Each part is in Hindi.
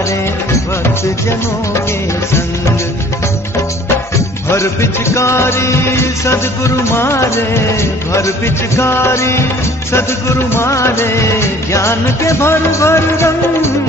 भक्त जनों के संग। भर पिचकारी सदगुरु मारे भर पिचकारी सदगुरु मारे, ज्ञान के भर भर रंग।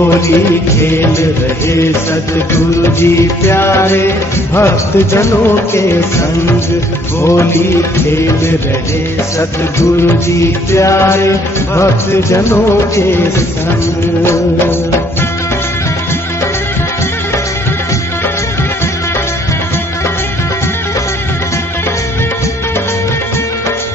होली खेल रहे सतगुरु जी प्यारे भक्त जनों के संग होली खेल रहे सतगुरु जी प्यारे भक्त जनों के संग।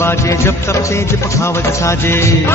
बाजे, जब तब तेज पखावज साजे।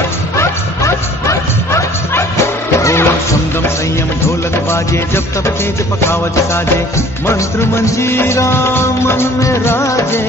समदम संयम, ढोलक बाजे, जब तब तेज पखावत साजे। मंत्र मंजीरा मन में राजे,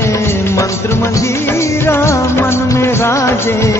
मंत्र मंजीरा मन में राजे।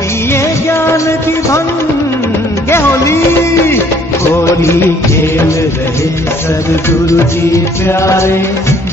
पिए ज्ञान की भंग होली होली खेल रहे सदगुरु जी प्यारे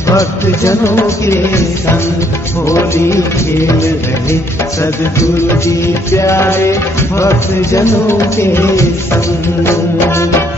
भक्त जनों के संग होली खेल रहे सदगुरु जी प्यारे भक्त जनों के संग।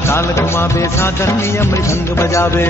ताल घुमावे साधन नियम भंग बजावे।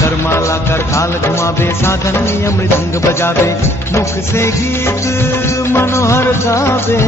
करमाला कर ताल घुमावे साधन नियम भंग बजावे। मुख से गीत मनोहर गावे।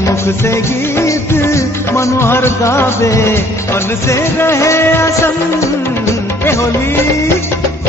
मुख से गीत मनोहर गावे। मन से रहे ए होली।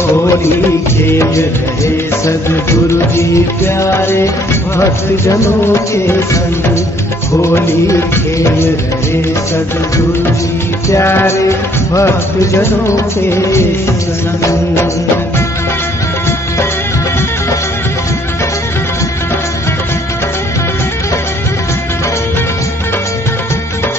होली खेल रहे सदगुरु जी प्यारे भक्त जनों के संग। होली खेल रहे सदगुरु जी प्यारे भक्त जनों के संग।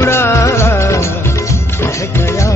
भेद कुड़ा रह गया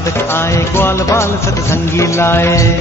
साधक आए ग्वाल बाल सतसंगी लाए।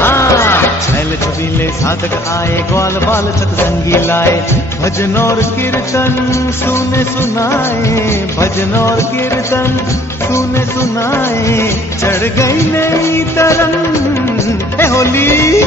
हाँ, छैल छबीले साधक आए ग्वाल बाल सतसंगी लाए। भजन और कीर्तन सुने सुनाए भजन और कीर्तन सुने सुनाए। चढ़ गई नई तरंग। है होली।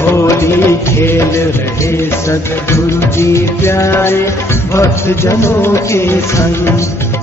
होली खेल रहे सदगुरु जी प्यारे भक्त जनों के संग।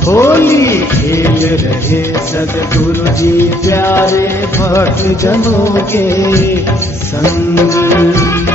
होली खेल रहे सदगुरु जी प्यारे भक्त जनों के संग।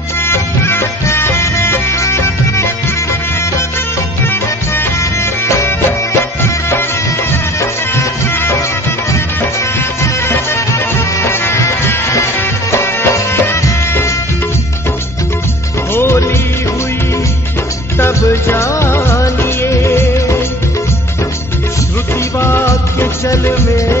चल में।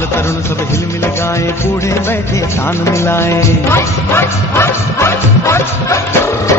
बाल तरुण सब हिल मिल गाए, बूढ़े बैठे कान मिलाए।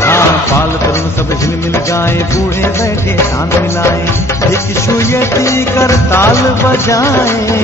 हाँ बाल तरुण सब हिल मिल गाए, बूढ़े बैठे कान मिलाए। भिक्षुयती कर ताल बजाए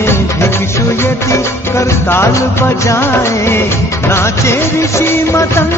भिक्षुयती कर ताल बजाए। नाचे ऋषि मतन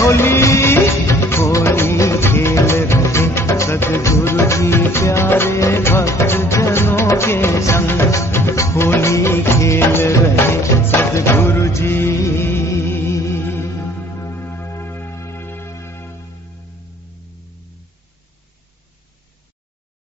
होली होली खेल रहे सदगुरु जी